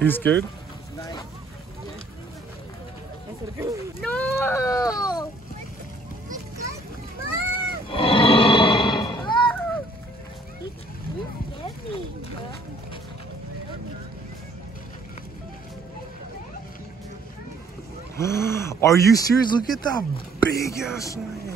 You scared? No! Are you serious? Look at that big ass snake.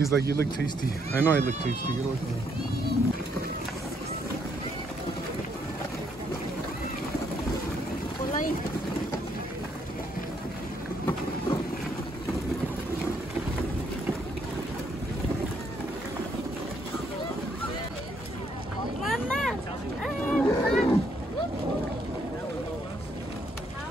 He's like, you look tasty. I know I look tasty. Get away from me.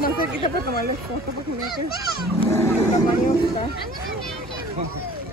Más cerquita para tomarles fotos porque mira que el tamaño está.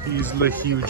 He's like huge.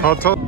How tall?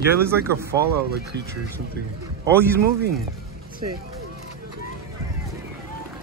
Yeah, it looks like a fallout like creature or something. Oh, he's moving. Sí.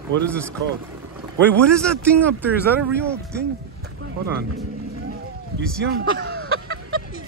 What is this called? Wait, what is that thing up there? Is that a real thing? Hold on. You see him?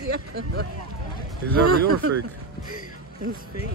yeah. Is that real or fake? Es fake.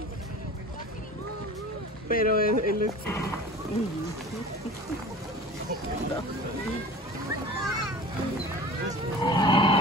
Pero it, it looks.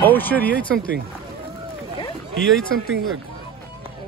Oh shit, he ate something. He ate something, look.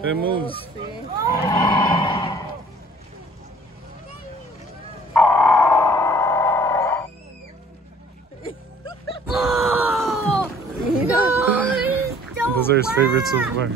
It moves. Those are his favorites so far.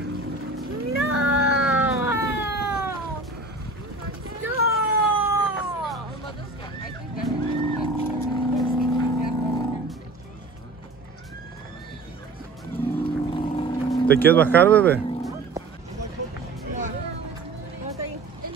¿Te quieres bajar, bebé?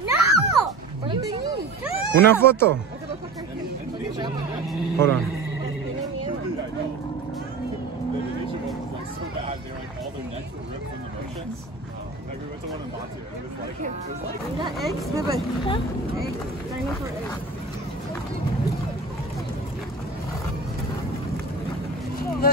No! ¿Una foto? Hold on.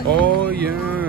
so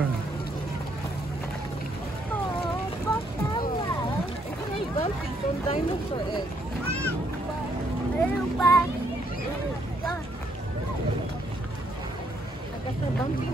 bumpy.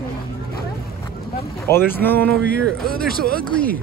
Oh, there's another one over here. Oh, they're so ugly.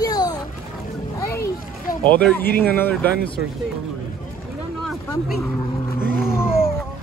Yo. Ay, so Oh, they're eating another dinosaur. You don't know bumpy? Oh.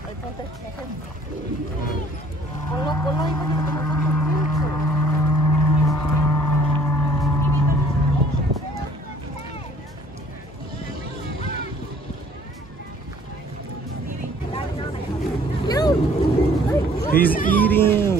He's eating.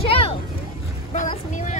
Chill. Bro, that's me when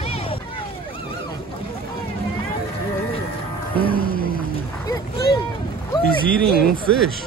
He's eating fish.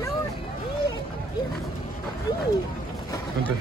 No, eat it. Eat it. Vente.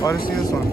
I see this one.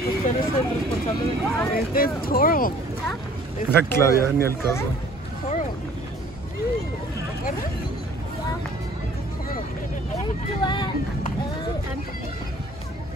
Es el responsable de eso. Este es toro. La Claudia ni al caso. toro.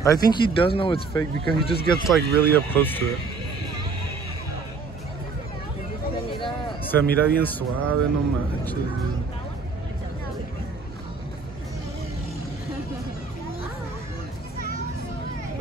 I think he does know it's fake because he just gets like really up close to it. Se mira Se mira bien suave, no manches.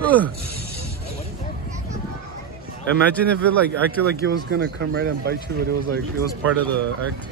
Ugh. Imagine if it like acted like it was gonna come right and bite you, but it was like it was part of the act.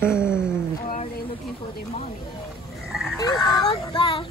Or are they looking for their mommy? What's that?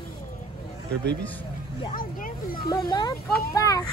They're babies. Mama, Papa.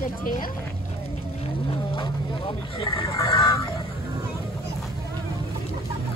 The tail?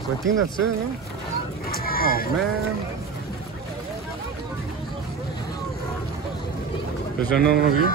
So I think that's it, no? Oh man. Is there another one of you?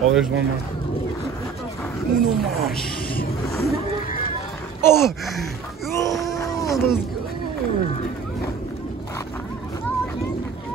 Oh, there's one more. Uno más. Oh! Oh, let's go.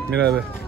Mira, ve.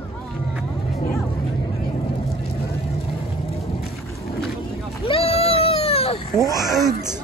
No! What?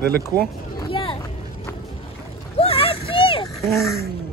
They look cool? Yeah. What is this? Mm.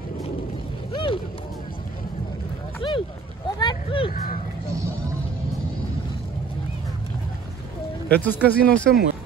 Mm. Mm. Estos casi no se mueven.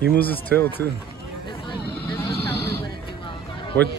He moves his tail too. This one, this one probably wouldn't do well. What? To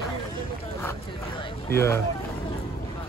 be like, Yeah.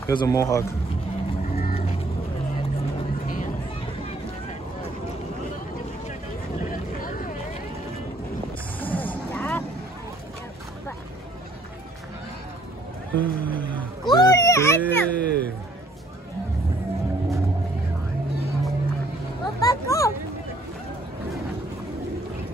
He has a mohawk. Bebé. Papa, go.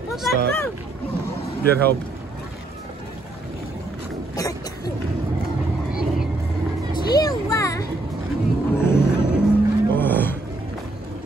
Papa, Stop. go. Get help.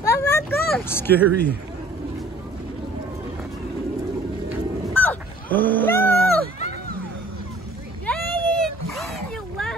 Papa, go. scary. Oh, no. Hey, Chihuahua.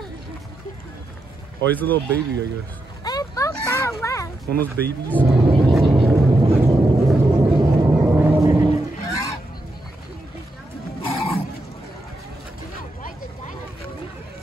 Oh, he's a little baby, I guess. Hey, Papa, what? One of those babies.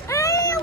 Hey,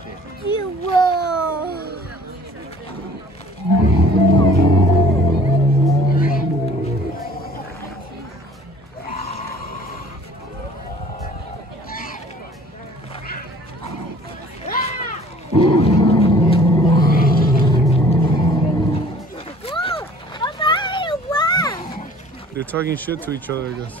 talking shit to each other, I guess.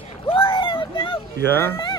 No. Yeah?